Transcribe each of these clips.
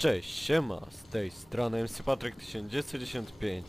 Cześć, siema, z tej strony MC Patryk 1995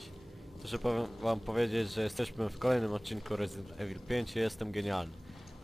Muszę wam powiedzieć, że jesteśmy w kolejnym odcinku Resident Evil 5 i jestem genialny.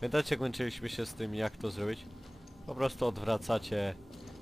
Pamiętacie jak męczyliśmy się z tym jak to zrobić? Po prostu odwracacie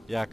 jak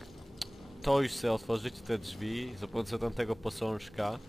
to już sobie otworzycie te drzwi za pomocą tamtego posążka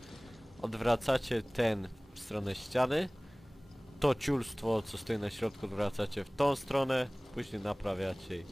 Odwracacie ten w stronę ściany To ciulstwo co stoi na środku odwracacie w tą stronę Później naprawiacie i...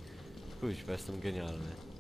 Kuźwa, jestem genialny.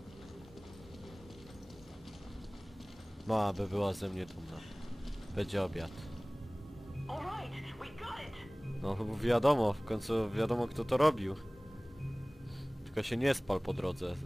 No, aby była ze mnie dumna. Będzie obiad. No chyba wiadomo, w końcu wiadomo kto to robił. Tylko się nie spal po drodze.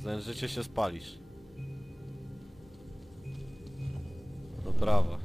Znaczy, życie się spalisz. No brawo.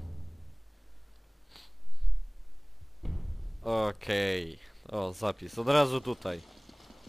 Okej. O, zapis. Od razu tutaj.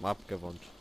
Mapkę włącz.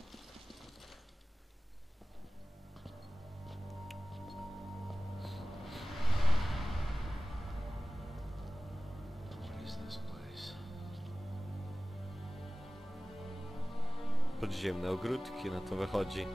Podziemne ogródki, na to wychodzi.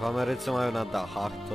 W Ameryce mają na dachach, to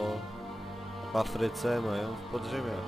w Afryce mają w podziemiach.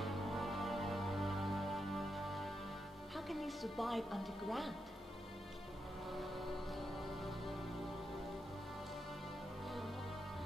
How can they survive underground?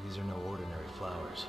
These are no ordinary flowers.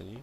Nani?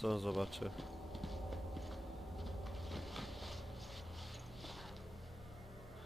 Co on zobaczy?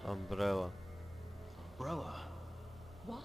Umbrella. umbrella. What?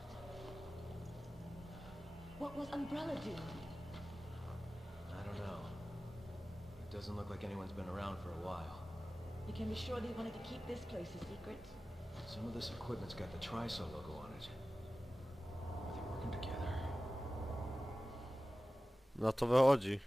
What was Umbrella doing? I don't know. It doesn't look like anyone's been around for a while. You can be sure they wanted to keep this place a secret. Some of this equipment's got the Triso logo on it. Na to wychodzi.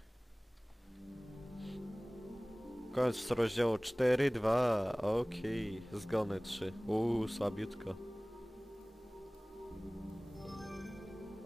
Koniec rozdziału 4, 2, okej, zgony 3. Uuu, słabiutko.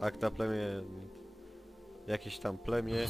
Akta plemię... Jakieś tam plemię.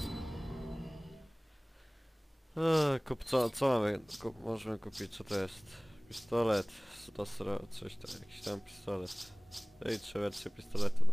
Eee, kup, co, co mamy? Kup, możemy kupić, co to jest? Pistolet, stosro, coś tam, jakiś tam pistolet. Ej, trzy wersje pistoletu.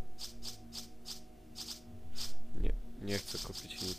Nie, chcę kupić nic.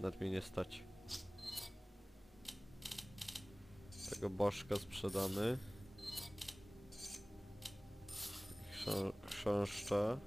Nad mnie nie stać. Tego bożka sprzedamy. Chrząszcza.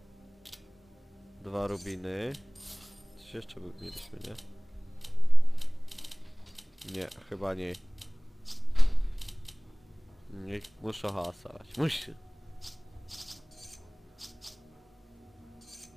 Dwa rubiny. Coś jeszcze by mieliśmy, nie? Nie, chyba nie. Nie, muszę hasować. Muszę.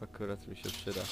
Akurat mi się przyda.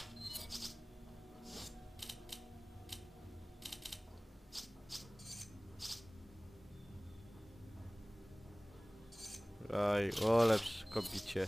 Aj, o lepsze kobicie.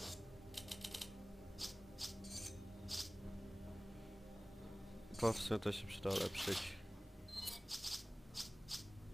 Po w sumie to się przyda ulepszyć.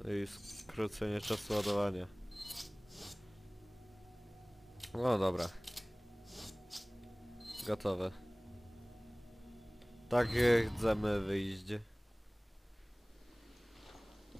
No i skrócenie czasu ładowania. No dobra. Gotowe. Tak chcemy wyjść. Is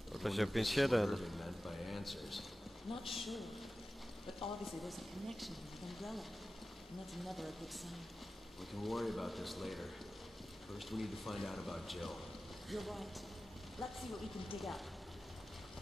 what 5.1. Irving meant by answers. Not sure. Obviously there's a connection with Umbrella. And that's never a good sign. We can worry about this later. First, we need to find out about Jill. You're right. Let's see what we can dig up.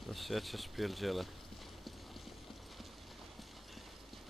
Znaczy ja cię szpierdzielę.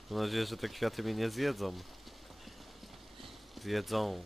Mam nadzieję, że te kwiaty mnie nie zjedzą. Zjedzą.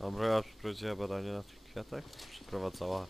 Umbrella przeprowadziła badania na tych kwiatach? Przeprowadzała.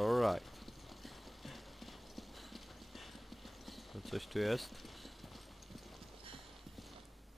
Alright. Coś tu jest?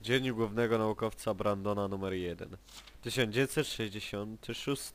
Dzień głównego naukowca Brandona numer 1. 1966.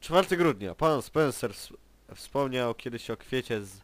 4 grudnia. Pan Spencer wspomniał kiedyś o kwiecie z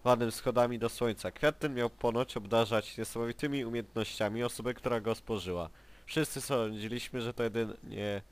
zwanym schodami do słońca. Kwiat ten miał ponoć obdarzać niesamowitymi umiejętnościami osoby, która go spożyła. Wszyscy sądziliśmy, że to jedynie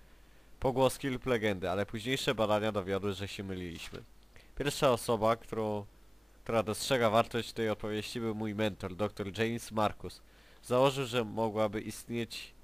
pogłoski lub legendy, ale późniejsze badania dowiodły, że się myliliśmy. Pierwsza osoba, którą, która dostrzega wartość tej opowieści był mój mentor, dr James Marcus. Założył, że mogłaby istnieć,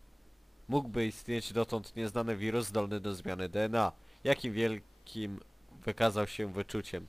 mógłby istnieć dotąd nieznany wirus zdolny do zmiany DNA, jakim wielkim wykazał się wyczuciem.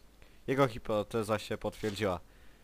Jego hipoteza się potwierdziła.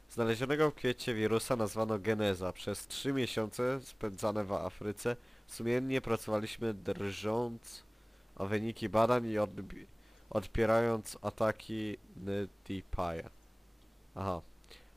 Znalezionego w kwiecie wirusa nazwano geneza. Przez trzy miesiące spędzane w Afryce sumiennie pracowaliśmy drżąc o wyniki badań i odpierając ataki Ntipaja. Aha.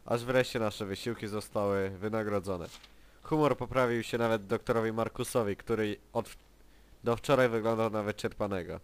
Aż wreszcie nasze wysiłki zostały wynagrodzone. Humor poprawił się nawet doktorowi Markusowi, który od do wczoraj wyglądał na wyczerpanego.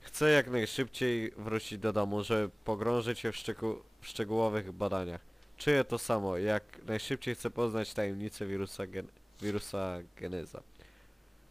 Chcę jak najszybciej wrócić do domu, żeby pogrążyć się w, szczegół w szczegółowych badaniach. Czuję to samo, jak najszybciej chcę poznać tajemnicę wirusa, gen wirusa geneza.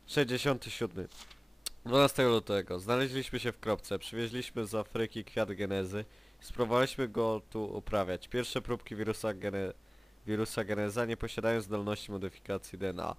67. 12 lutego. Znaleźliśmy się w kropce, przywieźliśmy z Afryki kwiat genezy i spróbowaliśmy go tu uprawiać. Pierwsze próbki wirusa, gene wirusa geneza nie posiadają zdolności modyfikacji DNA.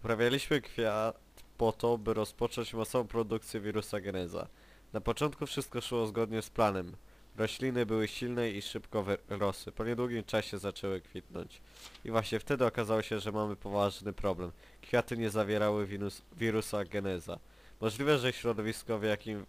Uprawialiśmy kwiat po to, by rozpocząć masową produkcję wirusa geneza. Na początku wszystko szło zgodnie z planem. Rośliny były silne i szybko rosły. Po niedługim czasie zaczęły kwitnąć. I właśnie wtedy okazało się, że mamy poważny problem. Kwiaty nie zawierały wirusa geneza. Możliwe, że środowisko w jakim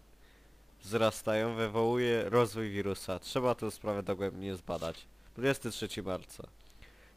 wzrastają wywołuje rozwój wirusa. Trzeba tę sprawę dogłębnie zbadać. 23 marca.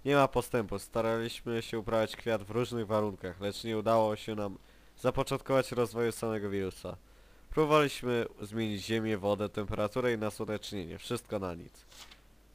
Nie ma postępu. Staraliśmy się uprawiać kwiat w różnych warunkach, lecz nie udało się nam zapoczątkować rozwoju samego wirusa. Próbowaliśmy zmienić ziemię, wodę, temperaturę i nasłonecznienie. Wszystko na nic.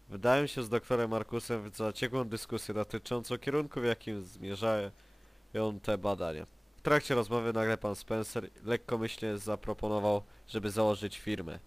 Wydałem się z doktorem Markusem w zaciekłą dyskusję dotyczącą kierunku, w jakim zmierzają te badania. W trakcie rozmowy nagle pan Spencer lekkomyślnie zaproponował, żeby założyć firmę.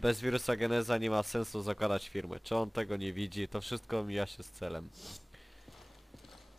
Bez wirusa geneza nie ma sensu zakładać firmy. Czy on tego nie widzi, to wszystko mija się z celem.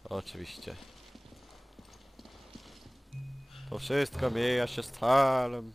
Oczywiście. To wszystko mija się z celem.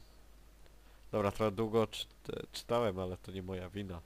Dobra, trochę długo czyt czytałem, ale to nie moja wina.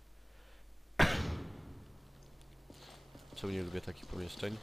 Czemu nie lubię takich pomieszczeń?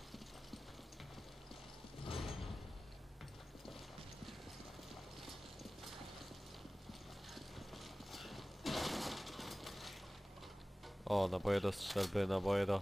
O, naboje do strzelby, naboje do...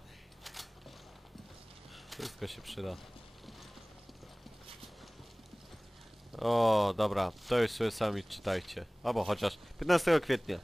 Wszystko się przyda. O, dobra, to już sobie sami czytajcie. Albo chociaż 15 kwietnia.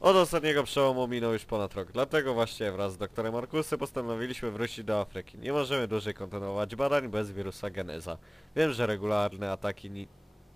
Od ostatniego przełomu minął już ponad rok, dlatego właśnie wraz z doktorem Markusem postanowiliśmy wrócić do Afryki. Nie możemy dłużej kontynuować badań bez wirusa geneza. Wiem, że regularne ataki ni...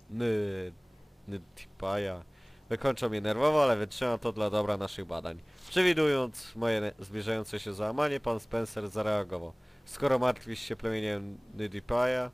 Ny... Ntipaja wykończą mnie nerwowo, ale wytrzymam to dla dobra naszych badań. Przewidując moje zbliżające się załamanie, pan Spencer zareagował. Skoro martwisz się plemieniem Ntipaja,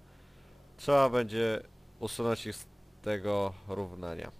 trzeba będzie usunąć ich z tego równania.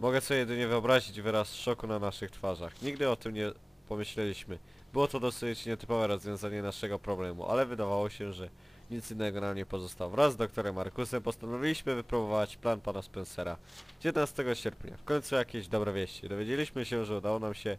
Mogę sobie jedynie wyobrazić wyraz szoku na naszych twarzach. Nigdy o tym nie pomyśleliśmy. Było to dosyć nietypowe rozwiązanie naszego problemu, ale wydawało się, że nic innego nam nie pozostało. Wraz z doktorem Markusem postanowiliśmy wypróbować plan pana Spencera. 19 sierpnia. W końcu jakieś dobre wieści. Dowiedzieliśmy się, że udało nam się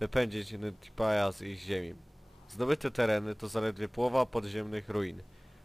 wypędzić Ntipaja z ich ziemi. Zdobyte tereny to zaledwie połowa podziemnych ruin.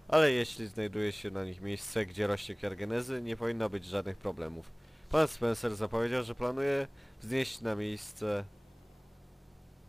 Ale jeśli znajduje się na nich miejsce, gdzie rośnie kwiat genezy, nie powinno być żadnych problemów. Pan Spencer zapowiedział, że planuje wznieść na miejsce...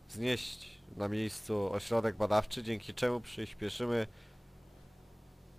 Znieść na miejscu ośrodek badawczy, dzięki czemu przyspieszymy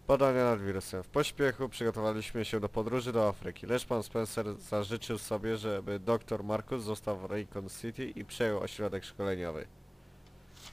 badania nad wirusem. W pośpiechu przygotowaliśmy się do podróży do Afryki, lecz pan Spencer zażyczył sobie, żeby dr Marcus został w Raycon City i przejął ośrodek szkoleniowy.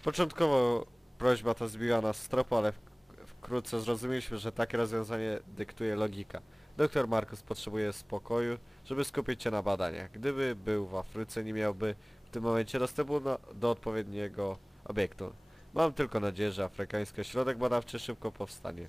Początkowo prośba ta zbiła nas z tropu, ale wkrótce zrozumieliśmy, że takie rozwiązanie dyktuje logika. Dr Marcus potrzebuje spokoju, żeby skupić się na badaniach. Gdyby był w Afryce, nie miałby w tym momencie dostępu na, do odpowiedniego obiektu. Mam tylko nadzieję, że afrykański ośrodek badawczy szybko powstanie.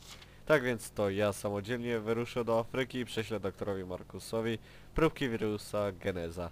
Tak więc to ja samodzielnie wyruszę do Afryki i prześlę doktorowi Markusowi próbki wirusa geneza.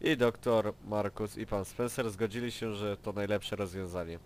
I doktor Markus i pan Spencer zgodzili się, że to najlepsze rozwiązanie.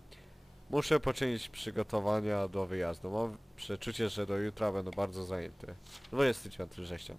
Muszę poczynić przygotowania do wyjazdu. Mam przeczucie, że do jutra będę bardzo zajęty. 29 września.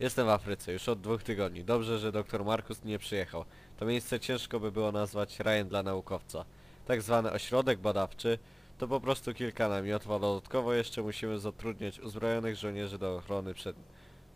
Jestem w Afryce już od dwóch tygodni. Dobrze, że dr Markus nie przyjechał. To miejsce ciężko by było nazwać rajem dla naukowca. Tak zwany ośrodek badawczy to po prostu kilka namiotów, a dodatkowo jeszcze musimy zatrudniać uzbrojonych żołnierzy do ochrony przed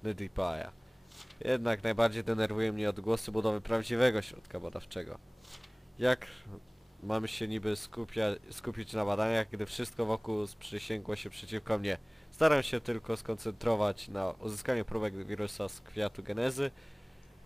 Nidipaya. Jednak najbardziej denerwuje mnie odgłosy budowy prawdziwego ośrodka badawczego. Jak mamy się niby skupia, skupić na badaniach, gdy wszystko wokół sprzysięgło się przeciwko mnie? Staram się tylko skoncentrować na uzyskaniu próbek wirusa z kwiatu genezy,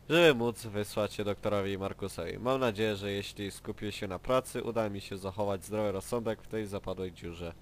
żeby móc wysłać je doktorowi Markusowi. Mam nadzieję, że jeśli skupię się na pracy, uda mi się zachować zdrowy rozsądek w tej zapadłej dziurze.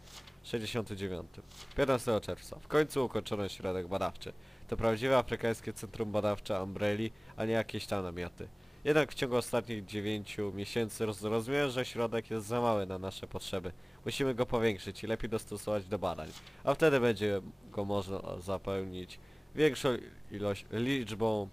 69. 15 czerwca. W końcu ukończono środek badawczy. To prawdziwe afrykańskie centrum badawcze Umbrelli, a nie jakieś tam namioty. Jednak w ciągu ostatnich 9 miesięcy roz zrozumiałem, że środek jest za mały na nasze potrzeby. Musimy go powiększyć i lepiej dostosować do badań, a wtedy będzie go można zapełnić większą ilość liczbą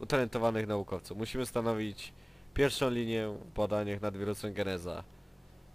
utalentowanych naukowców. Musimy stanowić pierwszą linię w badaniach nad wirusem geneza.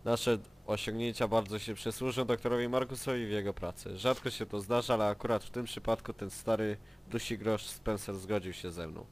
Nasze osiągnięcia bardzo się przysłużą doktorowi Markusowi w jego pracy. Rzadko się to zdarza, ale akurat w tym przypadku ten stary dusi grosz Spencer zgodził się ze mną.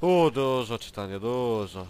U, dużo czytania, dużo.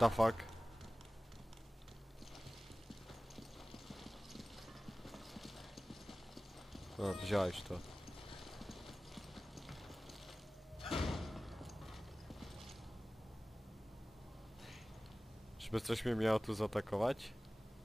The fuck? O, wziąłeś to. Czyby coś mnie miało tu zaatakować?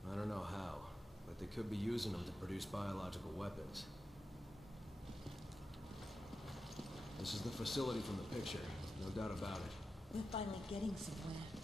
I don't know how, but they could be using them to produce biological weapons. This is the facility from the picture, no doubt about it. We're finally getting somewhere.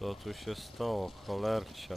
Co tu się stało? Cholercia.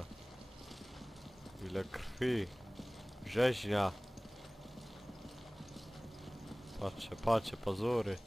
Ile krwi. Rzeźnia. Patrzę, patrzę, pazury.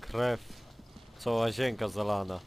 Krew. Cała łazienka zalana.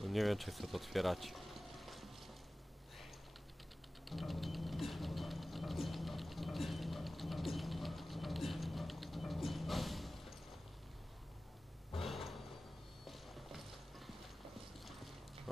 No nie wiem czy chcę to otwierać.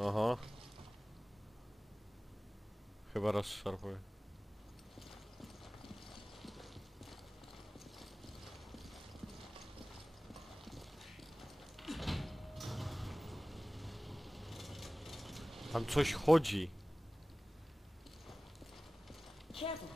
Aha. Chyba rozszarpuję. Tam coś chodzi. Careful.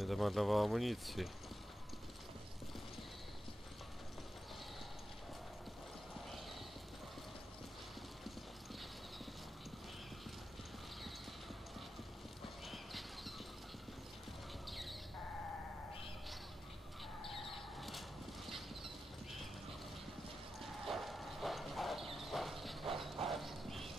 I saw something. Aha.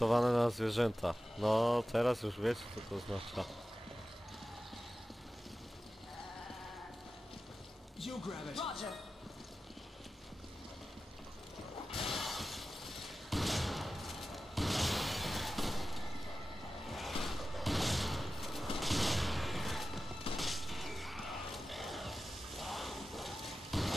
Testowane na zwierzęta. No, teraz już wiecie co to oznacza.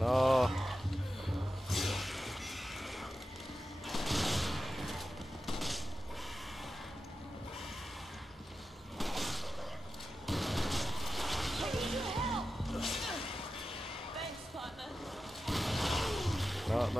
No.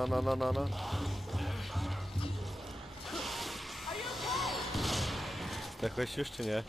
No, no, no, no. Zdechłeś już czy nie?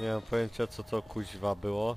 Nie mam pojęcia co to kuźwa było.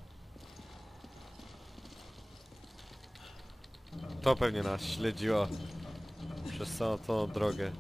To pewnie nas śledziło przez całą tą drogę.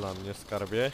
dla mnie skarbie.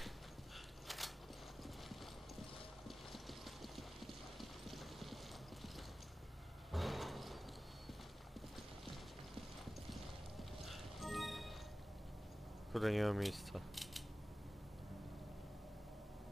Kurde nie ma miejsca.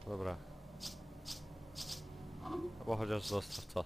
Dobra. Albo chociaż zostaw to.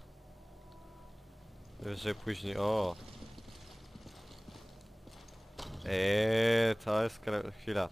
Wyżej później. O! Eee, to jest chwila.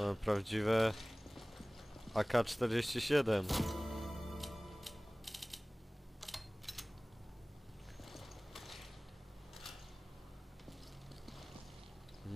Mamy prawdziwe AK-47.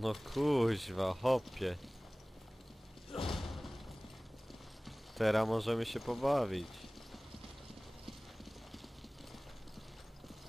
No kuźwa, hopie. Teraz możemy się pobawić.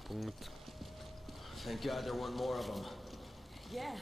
Punkt. Thank God there weren't more of them. Yeah,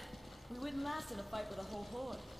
we wouldn't last in a fight with a whole horde.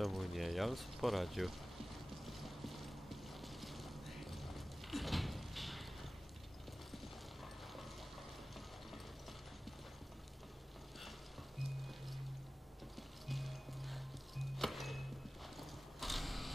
Czemu nie? Ja bym sobie poradził.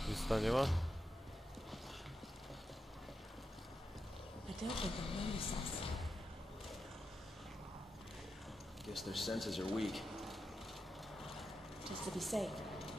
Lista nie ma? I don't think they'll notice us. Guess their senses are weak. Just to be safe,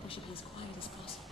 we should be as quiet as possible.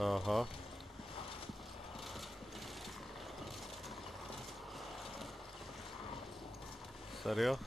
Aha. Serio?